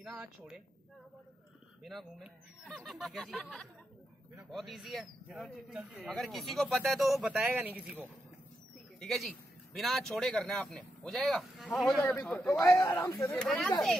बिना हाथ छोड़े बिना घूमे ठीक है जी? बहुत इजी है। अगर किसी को पता है तो वो बताएगा नहीं किसी को। ठीक है जी? बिना हाथ छोड़े करना है आपने। हो जाएगा? हाँ हो जाएगा बिल्कुल। तो भाई आराम से आराम से।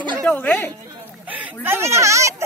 उल्टे हो गए? सर मेरा हाथ।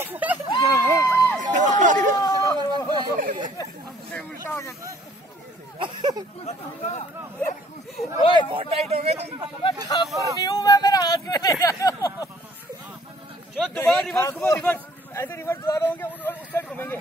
ओए बहुत टाइट हो गई न्यू में मेरा हाथ में। ले जाओ जो दोबारा रिवर्स घुमो रिवर्स ऐसे रिवर्स दोबारा होंगे उस उस साइड घूमेंगे।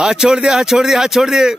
हाथ छोड़ दिया हाथ छोड़ दिया हाथ छोड़ दिए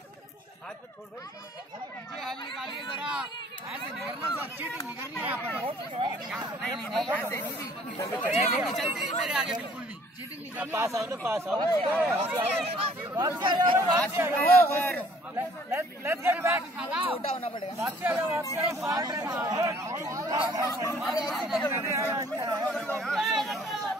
पास आओ तो पास आओ छोटा होना पड़ेगा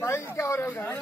भाई क्या हो रहा है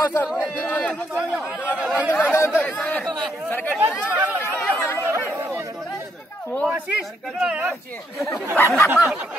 क्या सर।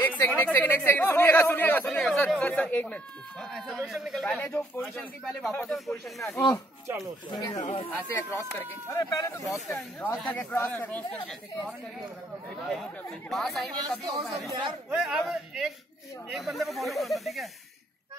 एक सेकंड एक सेकंड एक सेकंड सुनिएगा सुनिएगा सुनिएगा। सर सर सर एक मिनट पहले जो पोजीशन थी पहले वापस उस पोजीशन में आ जाइए चलो ऐसे क्रॉस करके। अरे पहले तो क्रॉस करके। क्रॉस करके क्रॉस करके। पास आएँगे तभी होगा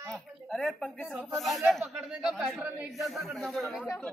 अरे पंकज सबसे पहले पकड़ने का पैटर्न एक जैसा करना पड़ेगा। सबसे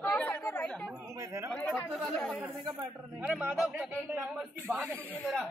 पहले पकड़ने का पैटर्न अरे माधव नंबर की बात सुनिए मेरा।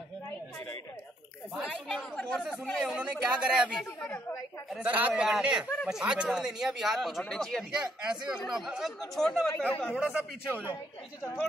गौर से सुनिए उन्होंने क्या करा है अभी? सर हाथ पकड़ने। हैं हाथ छोड़ देनी है अभी हाथ नहीं छोड़ने चाहिए अभी ऐसे रखना सबको छोड़ना मत थोड़ा सा पीछे हो जाओ।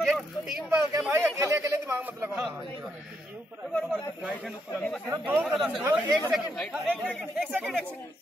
ये टीम वर्क है भाई अकेले अकेले दिमाग मत लगाओ। एक सेकंड एक सेकंड एक सेकंड।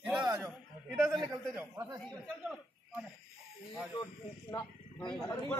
इधर आ जाओ इधर से निकलते जाओ।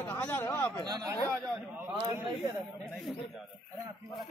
कहाँ जा रहे हो आप आ जाओ आ जाओ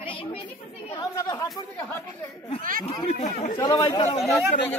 अरे इनमें नहीं फंसेंगे हाथ छोड़ दीजिए हाथ छोड़ चलो भाई चलो करेंगे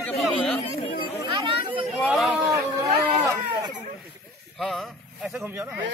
हाँ ऐसे घूम जाओ ना अरे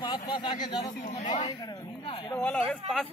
पास पास आके ज़्यादा वाला है पास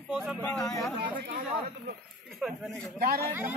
जा रहे हैं।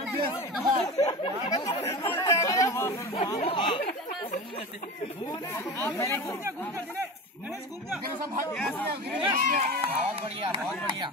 बहुत बढ़िया बहुत बढ़िया